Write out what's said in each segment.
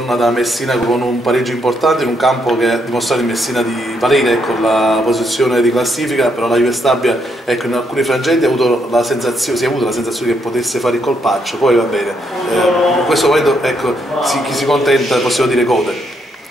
torna da Messina con un pareggio importante in un campo che ha dimostrato in Messina di valere ecco, la posizione di classifica, però la Juve Stabia ecco, in alcuni frangenti ha avuto la sensazione, si è avuto la sensazione che potesse fare il colpaccio, poi va bene. Eh, in questo momento ecco, si, chi si contenta possiamo dire gode.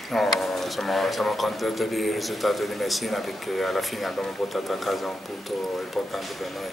No, siamo, siamo contenti del risultato di Messina perché alla fine abbiamo portato a casa un punto importante per noi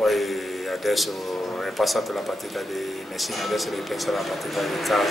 poi adesso è passata la partita di Messina, adesso devi pensare alla partita di casa.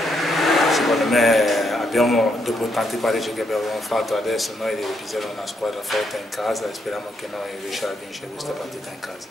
Secondo me abbiamo, dopo tanti pareggi che abbiamo fatto, adesso noi dobbiamo pisare una squadra forte in casa e speriamo che noi riusciamo a vincere questa partita in casa.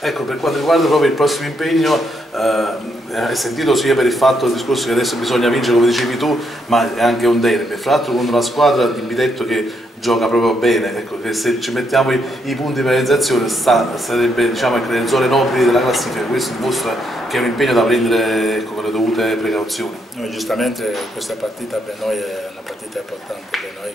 Ecco, per quanto riguarda proprio il prossimo impegno, eh, hai sentito sia per il fatto del discorso che adesso bisogna vincere come dicevi tu, ma è anche un derby, fra l'altro con una squadra di Bitetto che gioca proprio bene, ecco, che se ci mettiamo i, i punti di penalizzazione sta, sarebbe diciamo, nelle zone nobili della classifica, questo dimostra che è un impegno da prendere ecco, con le dovute precauzioni. No, giustamente questa partita per noi è una partita importante per noi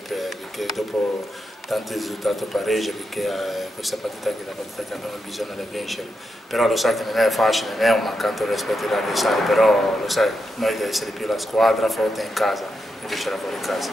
perché dopo tanti risultati pareggi perché eh, questa partita è la partita che abbiamo bisogno di vincere. Però lo sai che non è facile, non è un mancato rispetto agli avversari però lo sai, noi deve essere più la squadra forte in casa invece la fuori casa.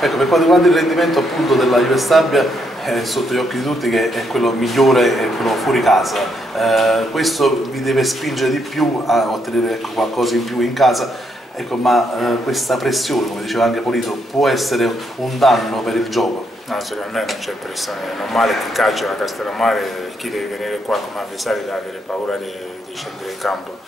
Ecco, per quanto riguarda il rendimento appunto della Juve Stabia è sotto gli occhi di tutti che è quello migliore, è quello fuori casa. Eh, questo vi deve spingere di più a ottenere ecco, qualcosa in più in casa. Ecco, ma eh, questa pressione, come diceva anche Polito, può essere un danno per il gioco? No, secondo me non c'è pressione, è normale che calcio a Castellammare, chi deve venire qua come avversario deve avere paura di, di scendere in campo.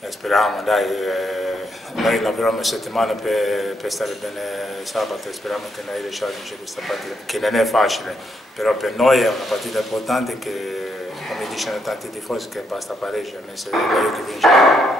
E speriamo, dai, eh, noi lavoriamo settimana per, per, stare bene sabato e speriamo che noi riusciamo a vincere questa partita, che non è facile, però per noi è una partita importante che, come dicono tanti tifosi, che basta pareggio, è meglio che vincere.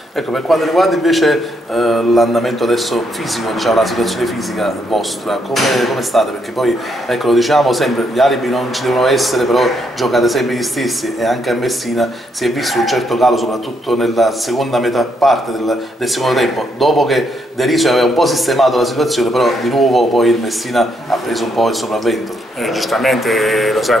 Ecco, per quanto riguarda invece eh, l'andamento adesso fisico, diciamo, la situazione fisica vostra, come, come, state? Perché poi, ecco, lo diciamo sempre, gli alibi non ci devono essere, però giocate sempre gli stessi e anche a Messina si è visto un certo calo, soprattutto nella seconda metà parte del, del secondo tempo, dopo che De Risio aveva un po' sistemato la situazione, però di nuovo poi il Messina ha preso un po' il sopravvento. Eh, giustamente lo sai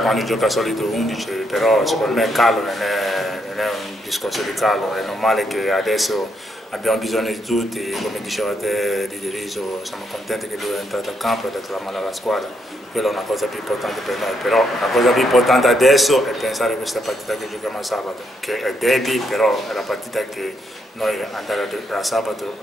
quando gioca solito 11, però secondo me il calo non è, non è un discorso di calo, è normale che adesso abbiamo bisogno di tutti, come dicevate di Diriso, siamo contenti che lui è entrato al campo e ha dato la mano alla squadra, quella è una cosa più importante per noi, però la cosa più importante adesso è pensare a questa partita che giochiamo a sabato, che è derby, però è la partita che noi andare a sabato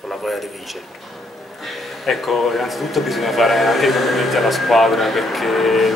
con la voglia di vincere. Ecco, innanzitutto bisogna fare anche i complimenti alla squadra perché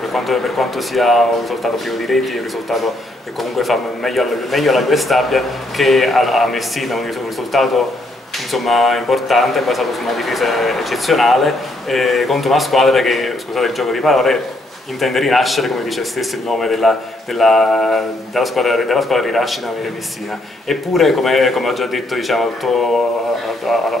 per quanto, per quanto, sia un risultato privo di reti, un risultato che comunque fa meglio, meglio alla Juve Stabia che a, a Messina, un risultato insomma, importante basato su una difesa eccezionale eh, contro una squadra che, scusate il gioco di parole, intende rinascere, come dice stesso il nome della, della, della, squadra, della squadra rinascita Messina. Eppure, come, come, ho già detto diciamo, al, tuo, al,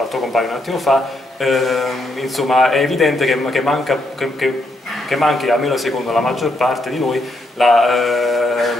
al, tuo, compagno un attimo fa, ehm, insomma, è evidente che, che manca, che, che che manchi, almeno secondo la maggior parte di noi, la, eh,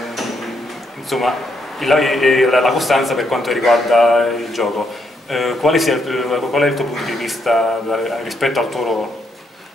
insomma, la, la, costanza per quanto riguarda il gioco. Eh, quale, sia, qual è il tuo punto di vista rispetto al tuo ruolo?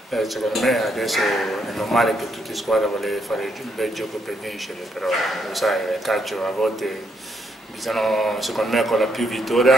Eh, secondo me adesso è normale che tutte le squadre vogliono fare un bel gioco per vincere, però lo sai, il calcio a volte bisogna, secondo me con la più vittoria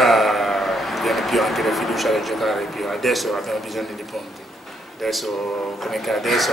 viene più anche la fiducia da giocare più. Adesso abbiamo bisogno di punti adesso come che adesso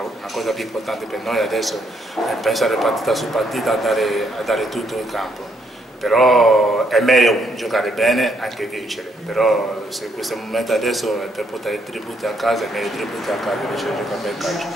una cosa più importante per noi adesso è pensare partita su partita a dare, a dare tutto in campo. Però è meglio giocare bene anche vincere. Però se questo momento adesso è per portare i tributi a casa è meglio i tributi a casa invece di giocare bel calcio.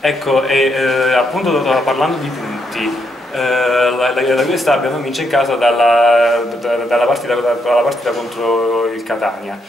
Ecco e eh, appunto parlando di punti. Eh, la, Juve Stabia vince in casa dalla, dalla, partita, dalla, partita, contro il Catania.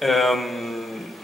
Um,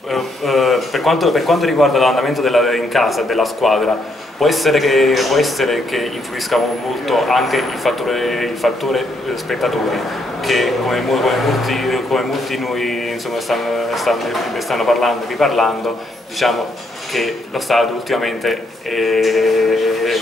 per, quanto, per, quanto, riguarda l'andamento in casa della squadra, può essere che, può essere che influisca molto anche il fattore, il fattore eh, spettatori, che come, come, molti, come molti noi insomma, stanno, stanno, stanno, parlando riparlando, diciamo che lo stato ultimamente è,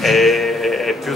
è, è più,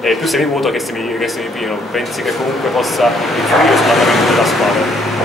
è più semivuoto che, semi, che semipieno. Pensi che comunque possa influire sull'andamento della squadra?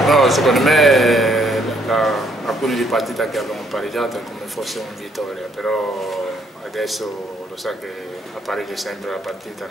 No, secondo me la, alcune di partite che abbiamo pareggiato come fosse un vittoria, però adesso lo sa che appareggia sempre la partita,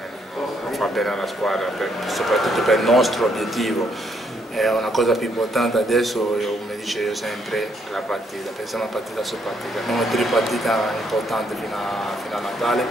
non fa bene alla squadra, per, soprattutto per il nostro obiettivo. È una cosa più importante adesso, io, come dicevo sempre, la partita, pensiamo a partita su partita. Abbiamo tre partite importanti fino a, fino a Natale,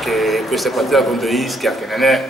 che questa partita contro Ischia, che non è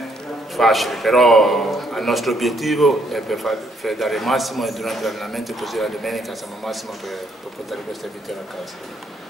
facile, però il nostro obiettivo è per, far, per dare il massimo e durante l'allenamento così la domenica siamo al massimo per, per portare questa vittoria a casa.